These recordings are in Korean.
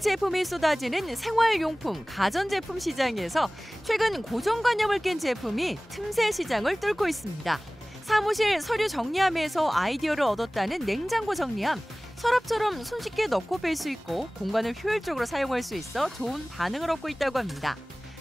제품이 쏟아지는 생활용품, 가전제품 시장에서 최근 고정관념을 깬 제품이 틈새 시장을 뚫고 있습니다. 사무실 서류 정리함에서 아이디어를 얻었다는 냉장고 정리함. 서랍처럼 손쉽게 넣고 뺄 수 있고 공간을 효율적으로 사용할 수 있어 좋은 반응을 얻고 있다고 합니다.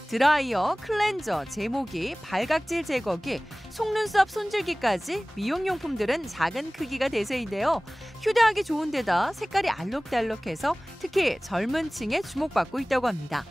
드라이어, 클렌저, 제모기, 발각질 제거기, 속눈썹 손질기까지 미용용품들은 작은 크기가 대세인데요. 휴대하기 좋은 데다 색깔이 알록달록해서 특히 젊은 층에 주목받고 있다고 합니다.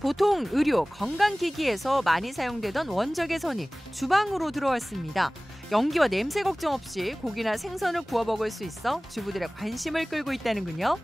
보통 의료, 건강기기에서 많이 사용되던 원적의 선이 주방으로 들어왔습니다. 연기와 냄새 걱정 없이 고기나 생선을 구워 먹을 수 있어 주부들의 관심을 끌고 있다는군요.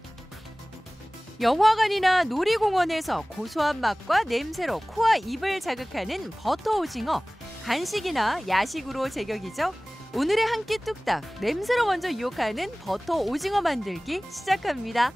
영화관이나 놀이공원에서 고소한 맛과 냄새로 코와 입을 자극하는 버터 오징어. 간식이나 야식으로 제격이죠. 오늘의 한 끼 뚝딱 냄새로 먼저 유혹하는 버터 오징어 만들기 시작합니다.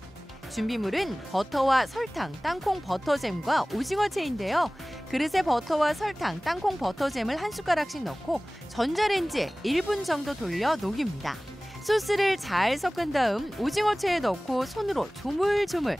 준비물은 버터와 설탕, 땅콩 버터잼과 오징어채인데요. 그릇에 버터와 설탕, 땅콩 버터잼을 한 숟가락씩 넣고 전자레인지에 1분 정도 돌려 녹입니다. 소스를 잘 섞은 다음 오징어채에 넣고 손으로 조물조물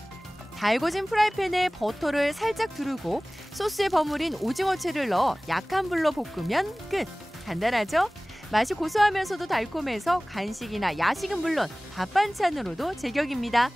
달궈진 프라이팬에 버터를 살짝 두르고 소스에 버무린 오징어채를 넣어 약한 불로 볶으면 끝. 간단하죠? 맛이 고소하면서도 달콤해서 간식이나 야식은 물론 밥 반찬으로도 제격입니다.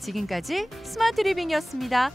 지금까지 스마트 리빙이었습니다.